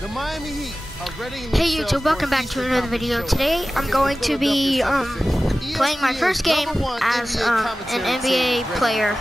Hey YouTube, welcome back to another video. Today I'm going to be um, playing my first game as uh, an NBA player.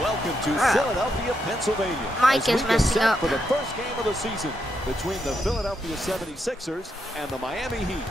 Welcome to Philadelphia, Pennsylvania. Mike is messing up. For the first game of the season between the Philadelphia 76ers and the Miami Heat.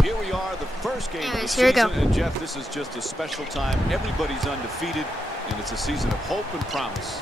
Here we are, the first game Anyways, of the here we season. go. And Jeff, this is just a special time. Everybody's undefeated, and it's a season of hope and promise.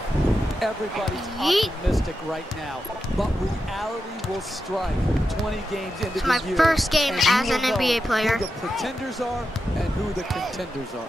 Everybody's Yeet. optimistic right now, but reality will strike 20 games into It's the my year, first game as an NBA player. Who the pretenders are and who the contenders are.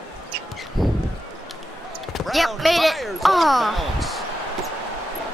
Brown made it. fires Oh.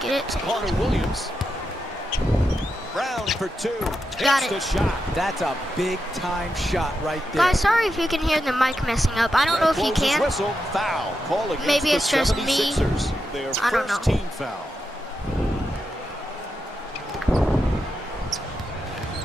Get it? Carter Williams. Brown for two. Got Hits it. the shot. That's a big time shot right there. Guys, sorry if you can hear the mic messing up. I don't know if you can. Whistle, foul. Call against Maybe the it's just me. Their I don't know. team foul.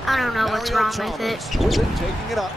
I don't know what's wrong Chalmers with it. with it, taking it up.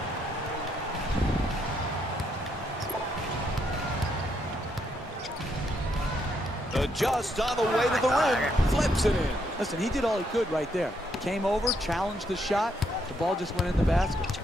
Adjust on the way to the rim. Flips it in. Listen, he did all he could right there. Came over, challenged the shot. The ball just went in the basket.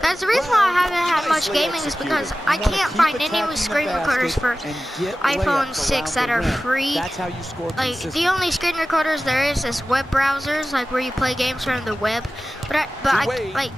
Guys, the reason why I haven't had much gaming is because I can't find any screen recorders for basket and get iPhone 6 that are free. That's how you score Like, the only screen recorders there is is web browsers, like where you play games from the web. But I, but I, like,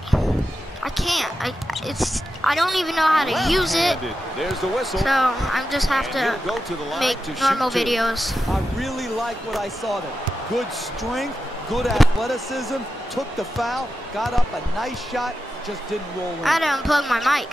I can't. I, it's, I don't even know how to use it. There's the whistle. So I just have to go to the line make to shoot normal two. videos. I really like what I saw there. Good strength, good athleticism, took the foul, got up a nice shot, just didn't roll in. I had to unplug my mic.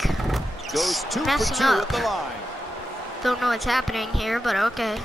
Goes two for Messing two up. at the line. Don't know what's happening here, but okay.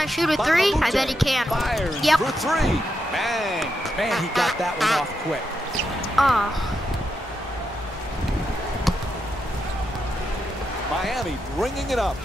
Can this guy shoot a three? I bet he can. Fires Yep. for three. Bang. Man, he got that one off quick. Oh, Miami bringing it up.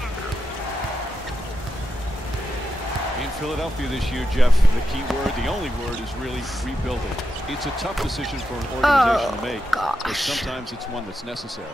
In Philadelphia this year, Jeff, the key word, the only word is really rebuilding. It's a tough decision for an organization Oh, to make, but oh, sometimes it's one that's necessary.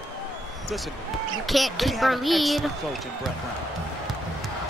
Listen, you can't they keep have our an lead.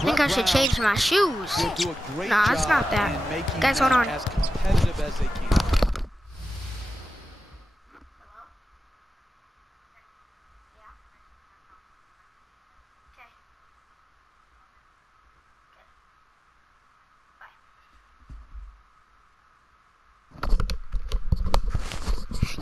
I think I should change my shoes. He'll do a great Nah, it's not that. Guys, hold on. as competitive as they can.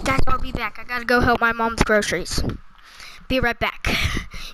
Guys, I'll be back. I gotta go help my mom's groceries. Be right back.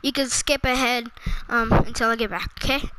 You can skip ahead um, until I get back, okay?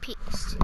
Peace.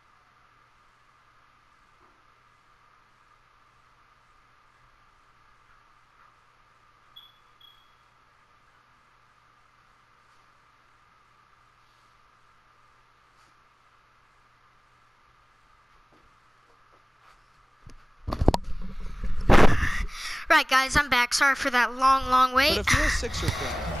Right, guys, I'm back. Sorry for that long, long wait. But if you're a Sixer fan,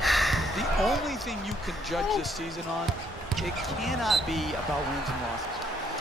the only thing you can judge this season on, it cannot be about wins and losses.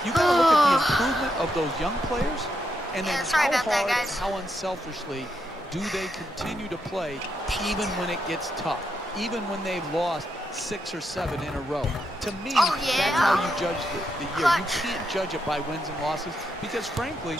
You got to look at the improvement of those young players, and then Yeah, sorry how that, hard, guys. how unselfishly do they continue to play, even when it gets tough, even when they've lost six or seven in a row. To me, Oh, that's how you judge the, the year. You can't judge it by wins and losses because, frankly,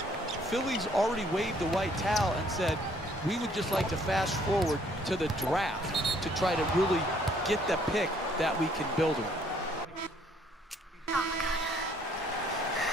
Philly's already waved the white towel and said, we would just like to fast forward to the draft to try to really get the pick that we can build around.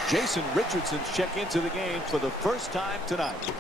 Jason Richardson's check into the game for the first time tonight.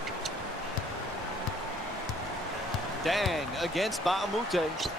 Dang against Baamute.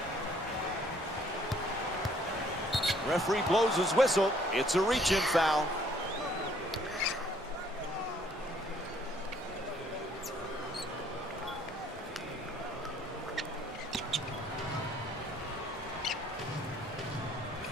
Referee blows his whistle. It's a reach-in foul.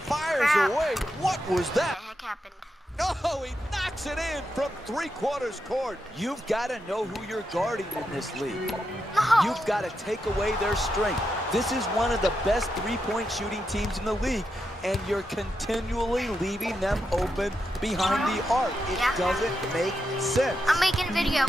Fires Crap. away. What was What that? the heck happened? Oh, he knocks it in from three quarters court. You've got to know who you're guarding in this league. No. You've got to take away their strength. This is one of the best three-point shooting teams in the league, and you're continually leaving them open behind the arc. It Yeah. doesn't make sense. I'm making a video.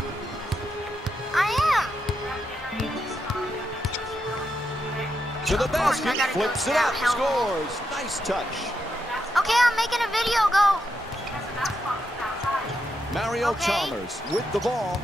I am. To the Of course, I basket, flips it up, scores. Nice touch. Okay, I'm making a video. Go. Mario Okay. Chalmers with the ball.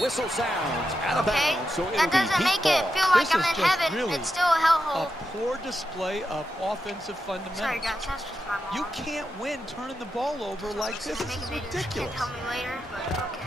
Whistle sounds out of Okay. bounds, so it'll That be doesn't deep make ball. it feel like This I'm is in just heaven. really It's still a hellhole. A poor display of offensive fundamentals. Sorry, guys. That's just my mom. You can't win turning the ball over like this. Make This is ridiculous. can tell me later, but okay.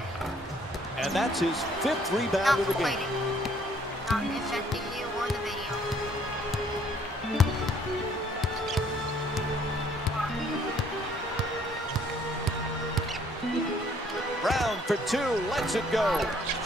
And that's his fifth Not rebound of the game. Not affecting for two, lets it go.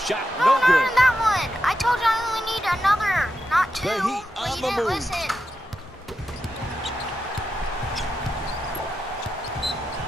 Shot No, no not good. on that one. I told you I only need another, not two. The Heat but on you the didn't move. listen.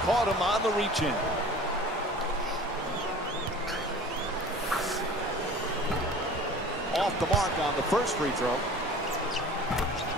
Caught him on the reach-in. Off the mark on the first free throw.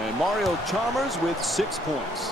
And Mario Chalmers with six points.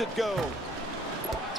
Lets it go.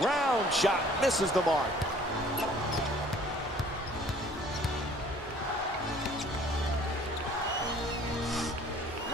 Round shot misses the mark.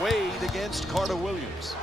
Wade against Carter Williams.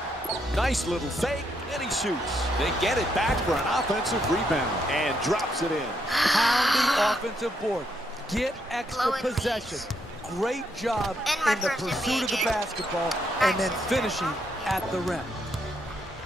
Nice little fake, and he shoots. They get it back for an offensive rebound and drops it in. Pound the offensive board. Get extra possession. leads. Great job And in the pursuit of the basketball and then finishing at the rim.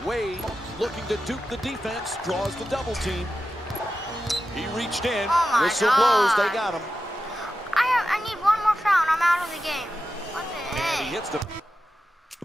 Wade looking to dupe the defense, draws the double team. He reached in, Oh whistle blows, they got him. I have, I need one more foul I'm out of the game. What the And he hits the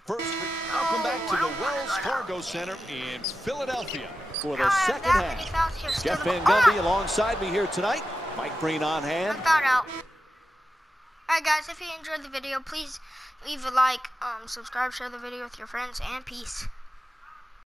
first. Welcome back to the Wells Fargo Center in Philadelphia for the second half. Jeff Van Gundy Ah! alongside me here tonight. Mike Breen on hand. Alright guys, if you enjoyed the video, please leave a like, um, subscribe, share the video with your friends, and peace.